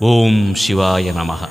ஓம் சிவாய நமக.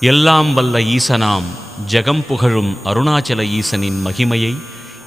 எல்லாம் வல்ல ஈசனாம் ஜெகம் புகழும் அருணாச்சல ஈசனின் மகிமையை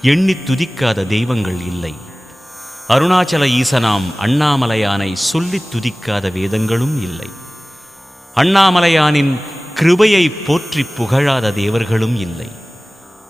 எண்ணித் துதிக்காத தெய்வங்கள் இல்லை. அருணாச்சல ஈசனாம் அண்ணாமலையானை சொல்லித் துதிக்காத வேதங்களும் இல்லை. அண்ணாமலையானின் கிருபையை போற்றிப் புகழாத தேவர்களும் இல்லை.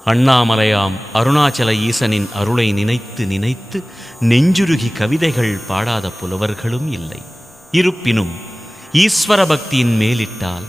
அண்ணாமலையாம் அருணாச்சல ஈசனின் அருளை நினைத்து நினைத்து நெஞ்சுருகி கவிதைகள் பாடாத புலவர்களும் இல்லை. இருப்பினும் ஈஸ்வர பக்தியின் மேலிட்டால்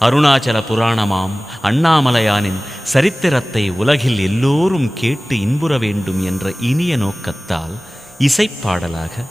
அருணாச்சல புராணமாம் அண்ணாமலையானின் சரித்திரத்தை உலகில் எல்லோரும் கேட்டு இன்புற வேண்டும் என்ற இனிய நோக்கத்தால் இசைப்பாடலாக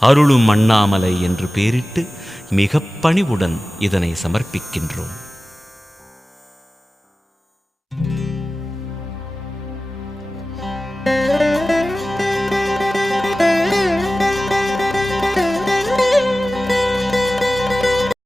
அருளும் அண்ணாமலை என்று பேரிட்டு மிக பணிவுடன் இதனை சமர்ப்பிக்கின்றோம்.